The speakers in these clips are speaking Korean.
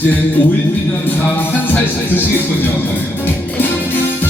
이제 5일 뒤면 다 한 살씩 드시겠군요.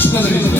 축하드립니다.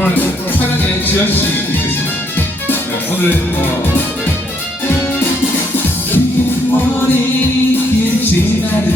오늘 촬영에 지현 씨 있겠습니다. 네, 오늘 어, 머리 지나는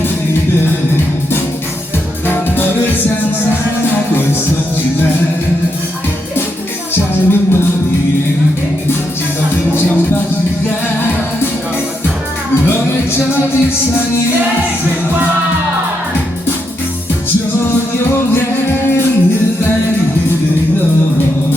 난 너를 상상하고 있었지만 저 이상이었어 조용한 흙발이 흐르고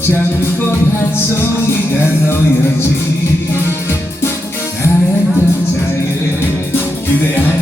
작은 한 송이가 너였지. 나의 남자의 기대하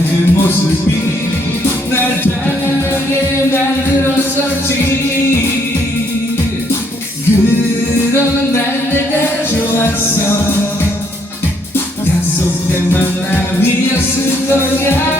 만남이었을 거야.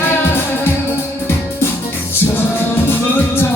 처음부터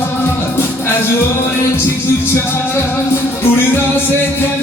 아주 오랜 친구처럼 우린 어색함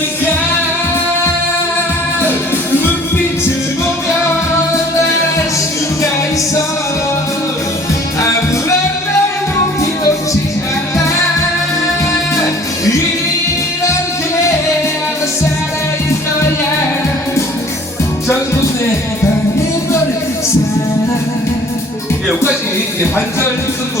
예, 여기까지 예, 반절 듣고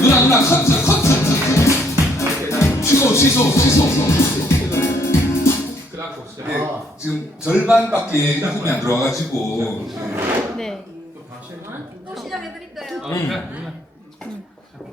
누나 누나 커트 커트 취소 취소 취소 네, 지금 절반밖에 현금이 안 들어와가지고 네. 또 시작해드릴까요?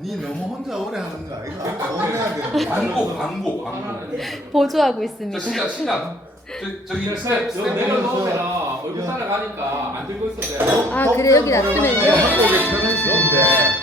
니 너무 혼자 오래 하는 거 아이가? 오래 해야 돼. 반복 반복 반복 보조하고 저 있습니다. 시작 시작 저, 저기 스텝 여기 스텝 내려놓으면 얼굴 따라가니까 안 들고 있어도 돼. 아, 그래, 여기 놔두면요? 한국의 결혼식인데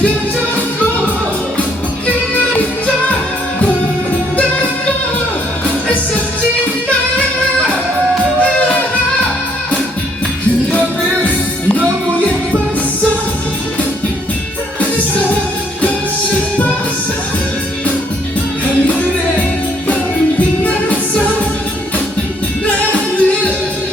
Future